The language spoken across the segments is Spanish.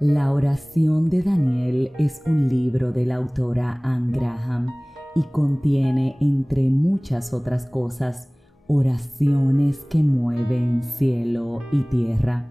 La oración de Daniel es un libro de la autora Anne Graham y contiene, entre muchas otras cosas, oraciones que mueven cielo y tierra.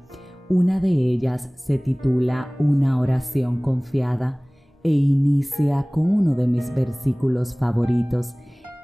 Una de ellas se titula Una oración confiada e inicia con uno de mis versículos favoritos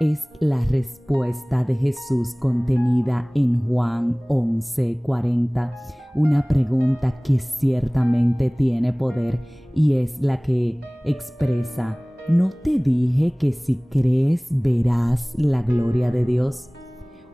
es la respuesta de Jesús contenida en Juan 11:40, una pregunta que ciertamente tiene poder y es la que expresa, ¿no te dije que si crees verás la gloria de Dios?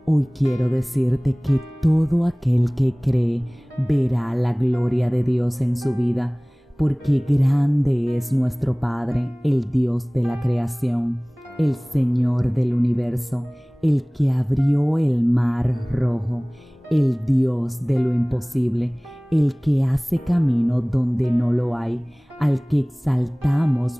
Hoy quiero decirte que todo aquel que cree verá la gloria de Dios en su vida, porque grande es nuestro Padre, el Dios de la creación el Señor del universo, el que abrió el mar rojo, el Dios de lo imposible, el que hace camino donde no lo hay, al que exaltamos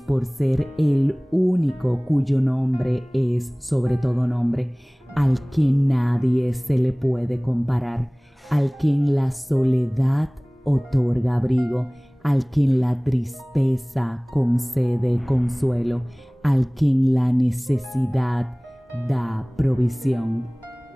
por ser el único cuyo nombre es sobre todo nombre, al que nadie se le puede comparar, al que en la soledad otorga abrigo, al que en la tristeza concede consuelo, al que en la necesidad da provisión.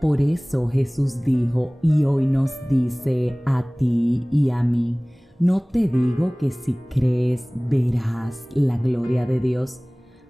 Por eso Jesús dijo y hoy nos dice a ti y a mí, no te digo que si crees verás la gloria de Dios.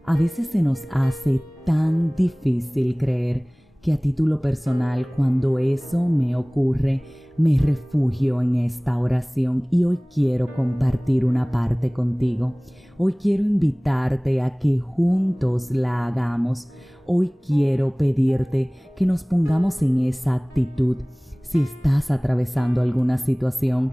A veces se nos hace tan difícil creer que a título personal cuando eso me ocurre me refugio en esta oración y hoy quiero compartir una parte contigo. Hoy quiero invitarte a que juntos la hagamos. Hoy quiero pedirte que nos pongamos en esa actitud. Si estás atravesando alguna situación,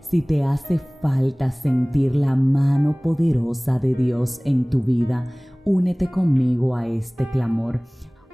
si te hace falta sentir la mano poderosa de Dios en tu vida, únete conmigo a este clamor.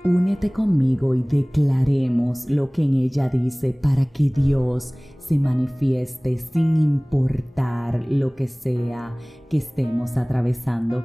Únete conmigo y declaremos lo que en ella dice para que Dios se manifieste sin importar lo que sea que estemos atravesando.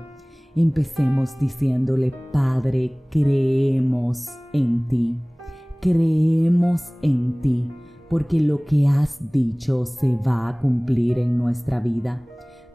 Empecemos diciéndole, Padre, creemos en ti, creemos en ti, porque lo que has dicho se va a cumplir en nuestra vida.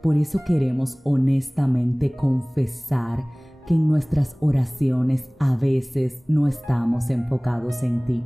Por eso queremos honestamente confesar que en nuestras oraciones a veces no estamos enfocados en ti.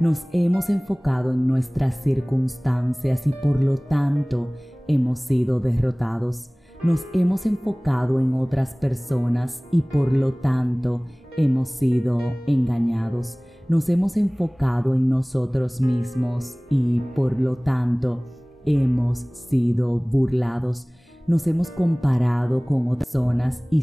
Nos hemos enfocado en nuestras circunstancias y por lo tanto hemos sido derrotados. Nos hemos enfocado en otras personas y por lo tanto hemos sido engañados. Nos hemos enfocado en nosotros mismos y por lo tanto hemos sido burlados nos hemos comparado con otras personas y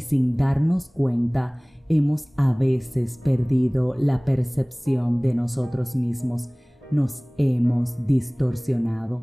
sin darnos cuenta hemos a veces perdido la percepción de nosotros mismos, nos hemos distorsionado.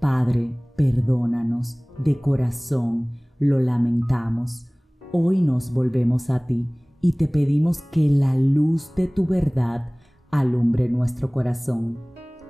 Padre, perdónanos, de corazón lo lamentamos. Hoy nos volvemos a ti y te pedimos que la luz de tu verdad alumbre nuestro corazón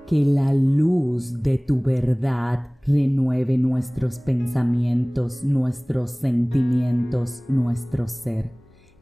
que la luz de tu verdad renueve nuestros pensamientos, nuestros sentimientos, nuestro ser.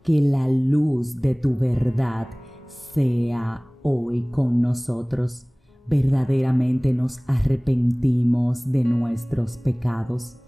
Que la luz de tu verdad sea hoy con nosotros. Verdaderamente nos arrepentimos de nuestros pecados.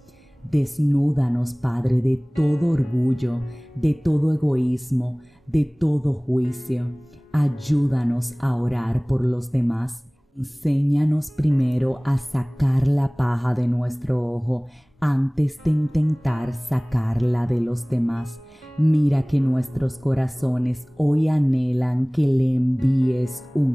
Desnúdanos, Padre, de todo orgullo, de todo egoísmo, de todo juicio. Ayúdanos a orar por los demás Enséñanos primero a sacar la paja de nuestro ojo antes de intentar sacarla de los demás. Mira que nuestros corazones hoy anhelan que le envíes un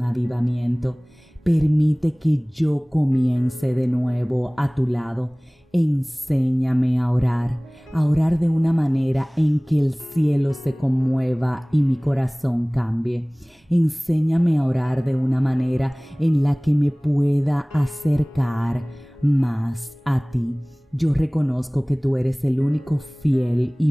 avivamiento. Permite que yo comience de nuevo a tu lado Enséñame a orar, a orar de una manera en que el cielo se conmueva y mi corazón cambie. Enséñame a orar de una manera en la que me pueda acercar más a ti. Yo reconozco que tú eres el único fiel y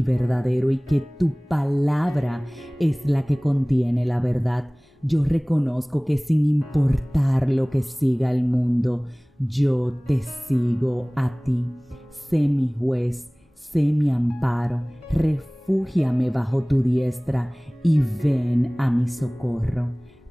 verdadero y que tu palabra es la que contiene la verdad. Yo reconozco que sin importar lo que siga el mundo, yo te sigo a ti. Sé mi juez, sé mi amparo, refúgiame bajo tu diestra y ven a mi socorro.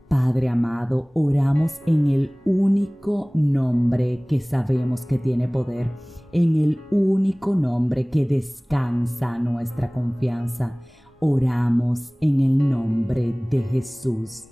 Padre amado, oramos en el único nombre que sabemos que tiene poder, en el único nombre que descansa nuestra confianza. Oramos en el nombre de Jesús,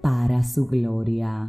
para su gloria.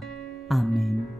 Amén.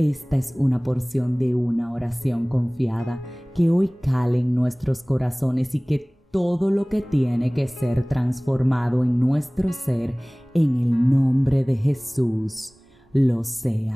Esta es una porción de una oración confiada que hoy cale en nuestros corazones y que todo lo que tiene que ser transformado en nuestro ser, en el nombre de Jesús, lo sea.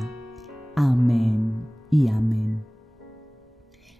Amén y amén.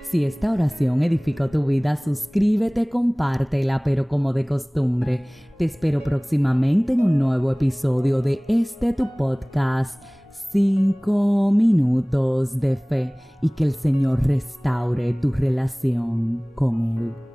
Si esta oración edificó tu vida, suscríbete, compártela, pero como de costumbre, te espero próximamente en un nuevo episodio de este tu podcast, 5 minutos de fe, y que el Señor restaure tu relación con Él.